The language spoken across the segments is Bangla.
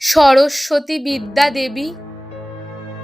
সরস্বতী বিদ্যা দেবী,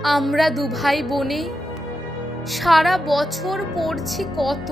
আমরা দুভাই বোনে, সারা বছর পড়ছি কত?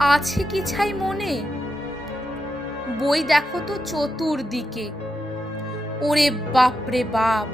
আছে কি ছাই মনে? বই দেখো তো চতুর্দিকে। ওরে বাপরে বাপ!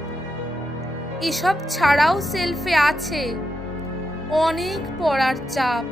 এসব ছাড়াও সেলফে আছে অনেক পড়ার চাপ।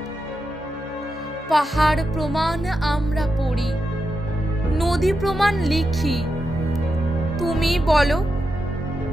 পাহাড় প্রমাণ আমরা পড়ি, নদী প্রমাণ লিখি তুমি বলো,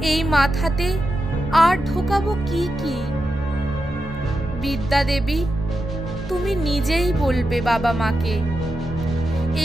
এই মাথাতে আর ঢোকাবো কি কি? বিদ্যা দেবী তুমি নিজেই বলবে বাবা মাকে।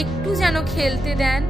একটু যেন খেলতে দেন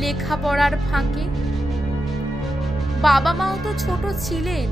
লেখাপড়ার ফাঁকে। বাবা মাও তো ছোট ছিলেন,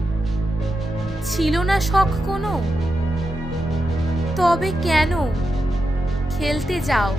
ছিল না শখ কোনো? তবে কেন? খেলতে যাও।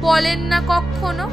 বলেন না কখনো